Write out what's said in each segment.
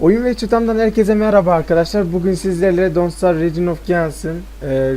Oyun ve Çıtam'dan herkese merhaba arkadaşlar. Bugün sizlerle Don't Starve Region of Giants'ın e,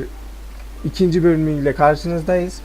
ikinci bölümüyle karşınızdayız.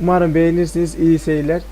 Umarım beğenirsiniz. İyi seyirler.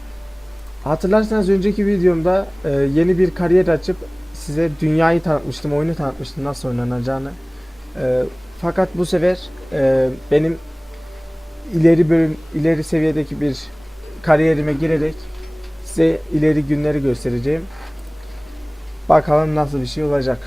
Hatırlarsanız önceki videomda e, yeni bir kariyer açıp size dünyayı tanıtmıştım, oyunu tanıtmıştım nasıl oynanacağını. E, fakat bu sefer e, benim ileri bölüm, ileri seviyedeki bir kariyerime girerek size ileri günleri göstereceğim. Bakalım nasıl bir şey olacak.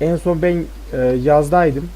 En son ben e, yazdaydım.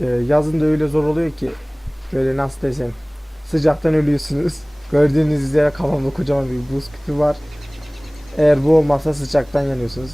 E, yazın da öyle zor oluyor ki böyle nasıl desem sıcaktan ölüyorsunuz. Gördüğünüz üzere kafamda kocaman bir buz küpü var. Eğer bu olmazsa sıcaktan yanıyorsunuz.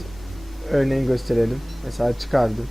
Örneğin gösterelim. Mesela çıkardım.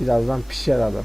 Birazdan pişer adam.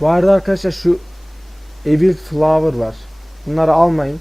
Bu arada arkadaşlar şu Evil Flower var. Bunları almayın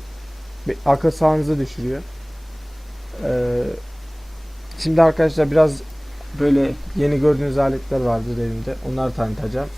bir akıl sağlığınızı düşürüyor. Ee, şimdi arkadaşlar biraz böyle yeni gördüğünüz aletler vardır elimde. Onları tanıtacağım.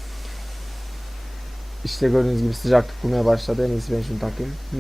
İşte gördüğünüz gibi sıcaklık bulmaya başladı. En iyisi ben şunu takayım. Hı.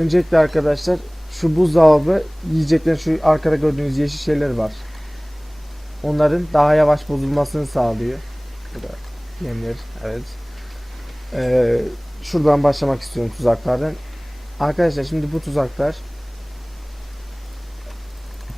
Öncelikle arkadaşlar şu buzdolabı yiyeceklerin şu arkada gördüğünüz yeşil şeyler var. Onların daha yavaş bozulmasını sağlıyor. Bu da yemler. Evet. Ee, şuradan başlamak istiyorum tuzaklardan. Arkadaşlar şimdi bu tuzaklar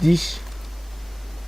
diş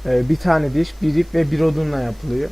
e, bir tane diş, bir ip ve bir odunla yapılıyor.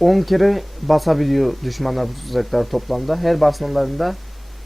10 kere basabiliyor düşmanlar bu tuzaklar toplamda. Her basmalarında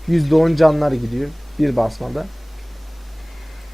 %10 canları gidiyor bir basmada.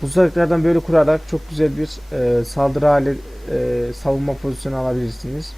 Bu tuzaklardan böyle kurarak çok güzel bir e, saldırı hali e, savunma pozisyonu alabilirsiniz.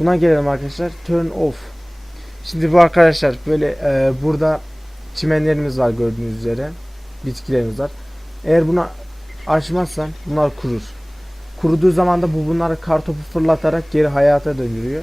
Buna gelelim arkadaşlar. Turn off. Şimdi bu arkadaşlar böyle e, burada çimenlerimiz var gördüğünüz üzere. Bitkilerimiz var. Eğer bunu açmazsan bunlar kurur. Kuruduğu zaman da bu bunları kartopu fırlatarak geri hayata döndürüyor.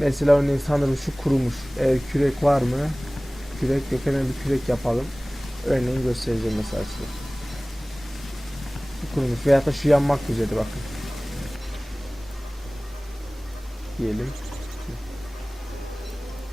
Mesela örneğin sanırım şu kurumuş. Eğer kürek var mı? Kürek yok hemen bir kürek yapalım. Örneğin göstereceğim mesela size. Kurumuş. Veyahut da şu yanmak üzere bakın. Diyelim.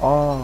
Aa.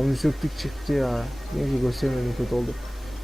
Onu söktük çıktı ya. Niye ki göstermedim kötü oldu.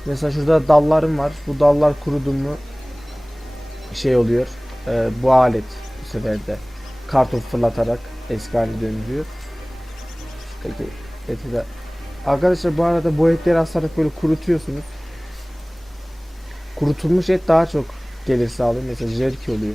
Mesela şurada dallarım var. Bu dallar kurudu mu şey oluyor. e, bu alet bu sefer de kartopu fırlatarak eski haline döndürüyor. Peki eti de Arkadaşlar bu arada bu etleri asarak böyle kurutuyorsunuz. Kurutulmuş et daha çok gelir sağlıyor. Mesela jerky oluyor.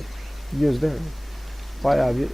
Biliyoruz değil mi? Bayağı bir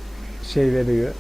şey veriyor.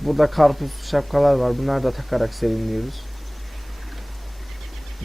Burada karpuz şapkalar var. Bunları da takarak serinliyoruz.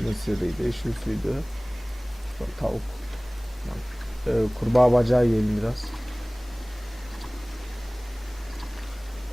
Mısırıydı, şusuydu. Tavuk. Ee, kurbağa bacağı yiyelim biraz.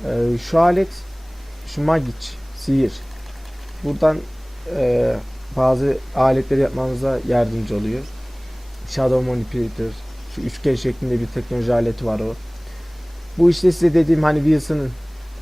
Ee, şu alet şu magic, sihir. Buradan e, bazı aletleri yapmanıza yardımcı oluyor. Shadow Manipulator. Şu üçgen şeklinde bir teknoloji aleti var o. Bu işte size dediğim hani Wilson'ın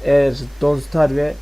eğer Don't Star ve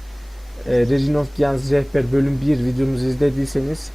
e, Regin of Rehber bölüm 1 videomuzu izlediyseniz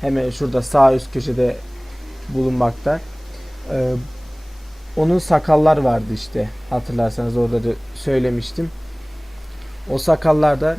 hemen şurada sağ üst köşede bulunmakta. E, onun sakallar vardı işte hatırlarsanız orada da söylemiştim. O sakallarda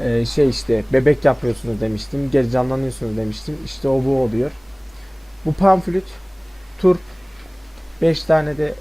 e, şey işte bebek yapıyorsunuz demiştim. Geri canlanıyorsunuz demiştim. İşte o bu oluyor. Bu pamflüt, turp, 5 tane de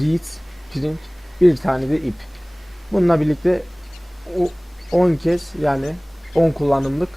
reed, pirinç, bir tane de ip. Bununla birlikte o 10 kez yani 10 kullanımlık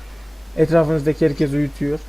etrafınızdaki herkes uyutuyor.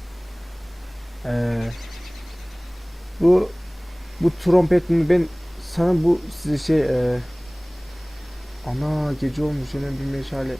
Ee, bu bu trompetini ben sana bu size şey e, ana gece olmuş hemen bir meşale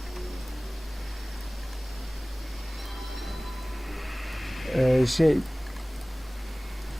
Ee, şey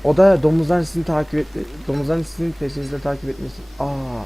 o da domuzların sizi takip et domuzların sizin peşinizde takip etmesi. Aa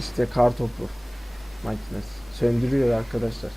işte kar topu makinesi. Söndürüyor arkadaşlar.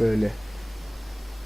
Böyle.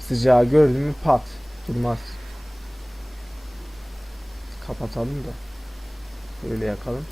Sıcağı gördün mü pat. Durmaz. Kapatalım da. Böyle yakalım.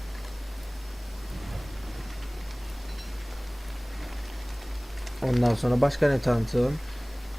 Ondan sonra başka ne tanıtalım?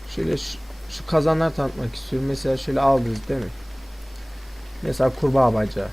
Şöyle ş- şu kazanlar tanıtmak istiyorum. Mesela şöyle aldınız değil mi? Mesela kurbağa bacağı.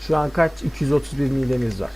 Şu an kaç? 231 midemiz var.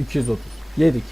230. Yedik.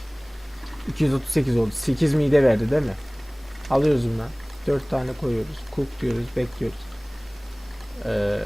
238 oldu. 8 mide verdi değil mi? Alıyoruz bundan. 4 tane koyuyoruz. Cook diyoruz. Bekliyoruz. Ee,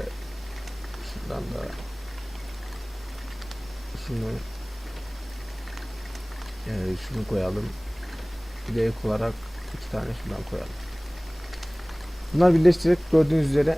şuradan da şunu ee, şunu koyalım. Bir de ek olarak iki tane şundan koyalım. Bunlar birleştirerek gördüğünüz üzere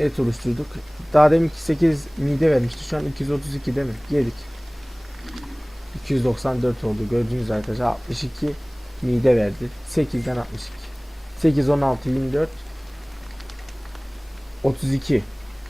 et oluşturduk. Daha deminki 8 mide vermişti. Şu an 232 değil mi? Yedik. 294 oldu. Gördüğünüz arkadaşlar 62 mide verdi. 8'den 62. 8, 16, 24 32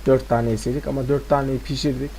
4 tane yesedik ama 4 taneyi pişirdik.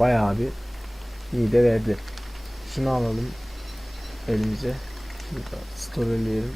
Bayağı bir mide verdi. Şunu alalım elimize. Şunu da storeleyelim.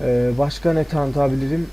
Ee, başka ne tanıtabilirim?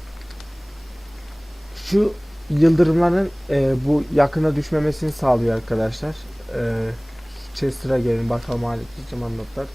Şu yıldırımların e, bu yakına düşmemesini sağlıyor arkadaşlar. Şu Chester'a gelin bakalım alet diyeceğim anlatlar.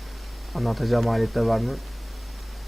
Anlatacağım aletler var mı?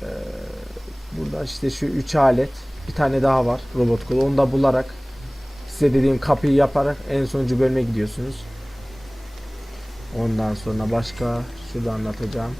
Ee, burada işte şu 3 alet. Bir tane daha var robot kolu. Onu da bularak size dediğim kapıyı yaparak en sonuncu bölüme gidiyorsunuz. Ondan sonra başka şurada anlatacağım.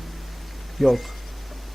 Yok.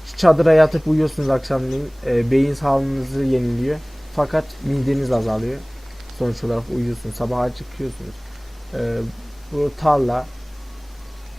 Şu çadıra yatıp uyuyorsunuz akşamleyin. E, beyin sağlığınızı yeniliyor. Fakat mideniz azalıyor. Sonuç olarak uyuyorsunuz. Sabah çıkıyorsunuz. E, bu tarla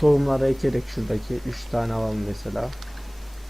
tohumları ekerek şuradaki 3 tane alalım mesela.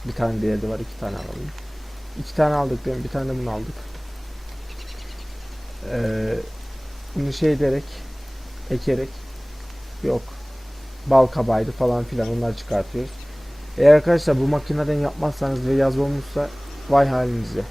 Bir tane diğeri var. 2 tane alalım. 2 tane aldık değil mi? Bir tane de bunu aldık. E, bunu şey ederek ekerek yok bal kabağıydı falan filan onları çıkartıyoruz. Eğer arkadaşlar bu makineden yapmazsanız ve yaz olmuşsa vay halinize.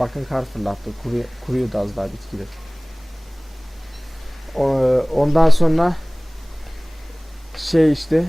Bakın kar fırlattı. Kuruyor, kuruyordu az daha bitkiler. Ondan sonra şey işte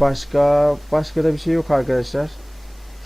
başka başka da bir şey yok arkadaşlar.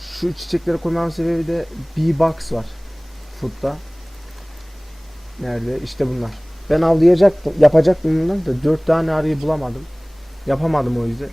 Şu çiçekleri koymamın sebebi de B-Box var. Food'da. Nerede? İşte bunlar. Ben avlayacaktım, yapacaktım bundan da 4 tane arıyı bulamadım. Yapamadım o yüzden.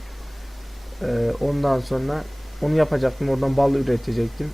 Ee, ondan sonra onu yapacaktım. Oradan bal üretecektim.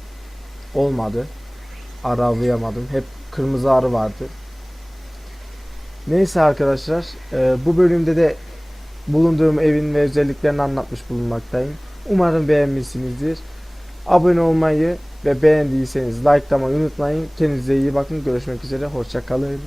Olmadı. Arı avlayamadım. Hep kırmızı arı vardı. Neyse arkadaşlar. e, bu bölümde de bulunduğum evin ve özelliklerini anlatmış bulunmaktayım. Umarım beğenmişsinizdir. Abone olmayı ve beğendiyseniz likelamayı unutmayın. Kendinize iyi bakın. Görüşmek üzere. Hoşça kalın.